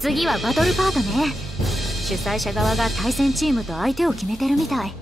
次はバトルパートね。主催者側が対戦チームと相手を決めてるみたい。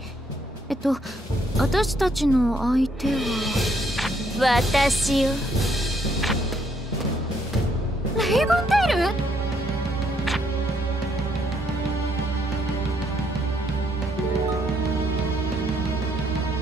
えっと私たちの相手は？私よレイブンテー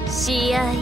ル？試合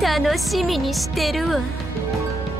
楽しみにしてるわ。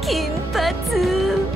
金髪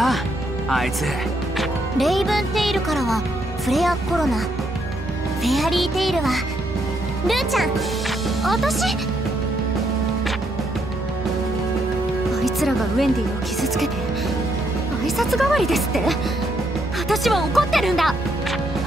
あいつ。レイブンテイルからはフレアコロナ。フェアリーテイルはルーちゃん。私。あいつらがウェンディを傷つけて挨拶代わりですって。私は怒ってるんだ。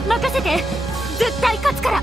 任せて。絶対勝つから。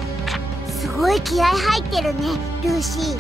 すごい気合入ってるねルーシー。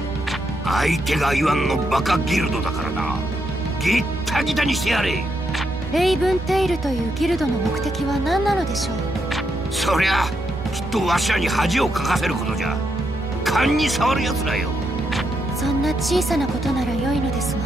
相手が言わんのバカギルドだからな。ギッタギタにしてやれレイブンテイルというギルドの目的は何なのでしょう？そりゃきっとわしらに恥をかかせることじゃ。勘に触るやつらよ。そんな小さなことなら良いのですが。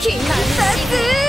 金髪こ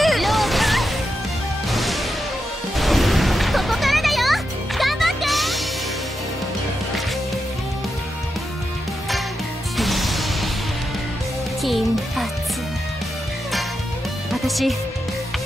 私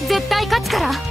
絶対勝つから。開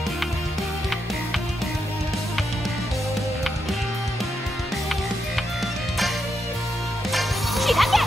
け！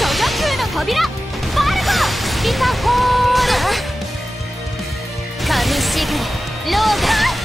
巨魚空の扉！バルゴリタホール髪しぐれローガ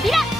扉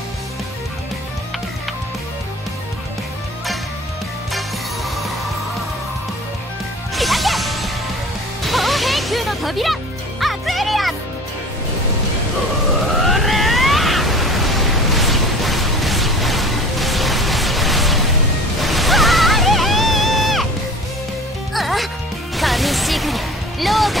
ローガ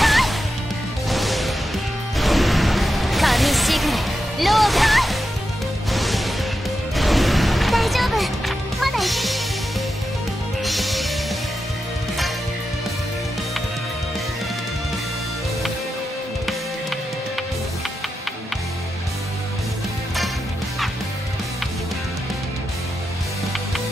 神しぐれローガ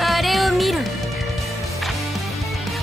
あれを見ろ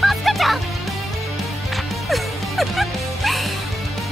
アスカちゃん。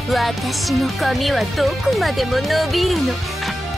私の髪はどこまでも伸びるの。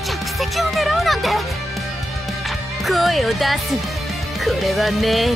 客席を狙うなんて。声を出す。これは命令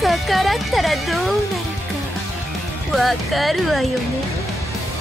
逆らったらどうなるか。わかるわよね。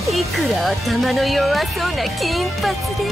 いくら頭の弱そうな金髪で。も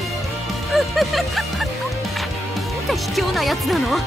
なんて卑怯なやつなの。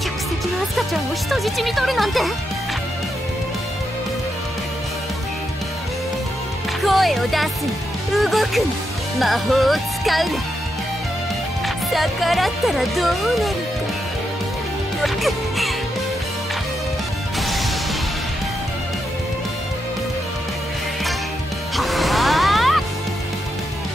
客席のアスカちゃんを人質に取るなんて。声を出すな。動くな。魔法を使うな。逆らったらどうなるか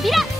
扉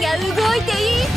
が動いていい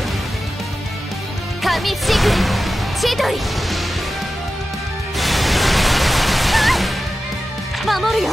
神しぐれ千鳥守るよ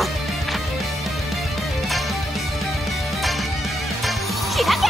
開け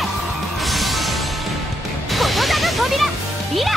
言葉の扉リラ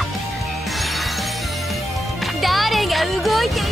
誰が動いていい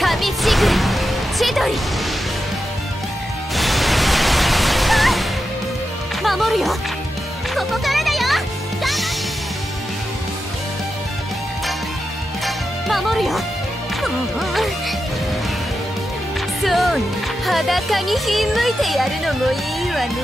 神しぐれ千鳥。守るよ。ここからだよ。守るよ。そうね。裸にひんむいてやるのもいいわね。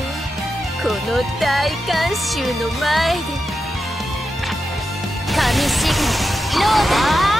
この大観衆の前で。神しぐれローダ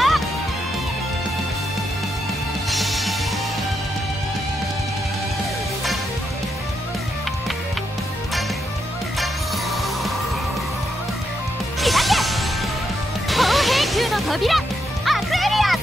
扉アクエリアス。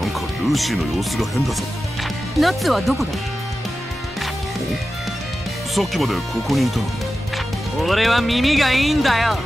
なんかルーシーの様子が変だぞ。ナッツはどこだ？さっきまでここにいたのに俺は耳がいいんだよ。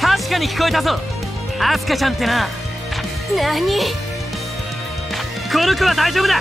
確かに聞こえたぞ。アスカちゃんってな。何？この子は大丈夫だ。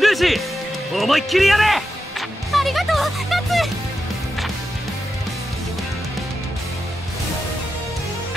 ルーシー思いっきりやれ。ありがとうナッツ。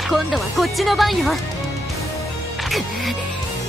今度はこっちの番よ。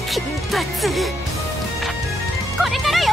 金髪。これからよ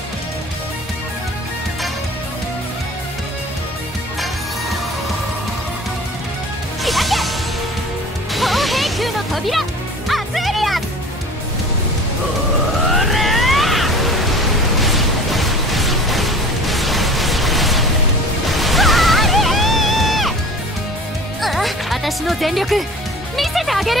全力見せてあげる。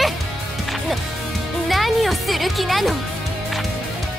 な何をする気なの？やっ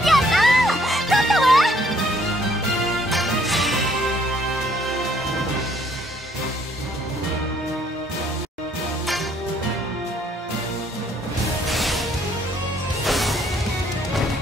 たー！勝ったわ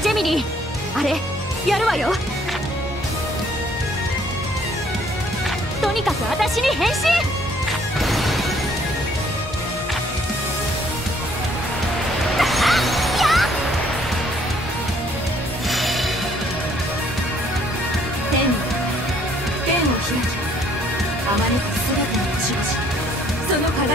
ジェミニーあれ？やるわよ。とにかく私に変身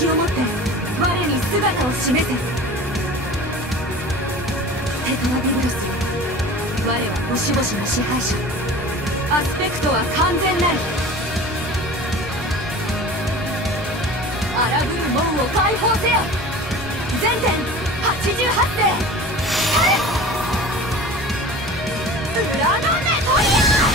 気を持って我に姿を示せ。テトラビブルス我は星々の支配者。アスペクトは完全なり荒ぶる。門を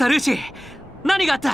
したルーシー。何があった？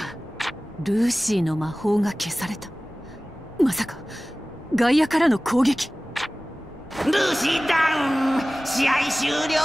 ルーシーの魔法が消された。まさか外野からの攻撃。ルーシーダウン。試合終了。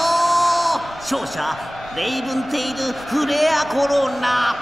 勝者レイブンテイルフレアコロナ。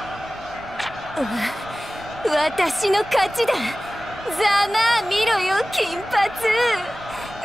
私の勝ちだ。ざまあ見ろよ金髪。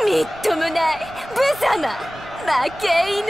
みっともない。無様。負け犬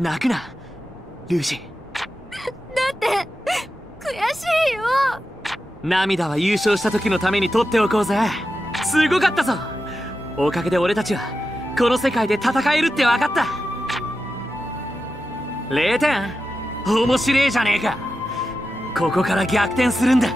泣くなルーシー悔しいよ。涙は優勝した時のために取っておこうぜ。すごかったぞ。おかげで俺たちはこの世界で戦えるって分かった。0点面白えじゃねえか。ここから逆転するんだ。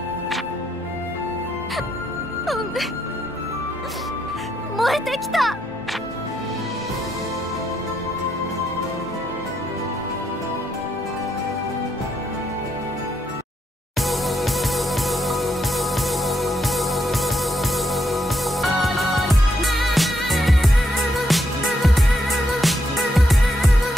燃えてきた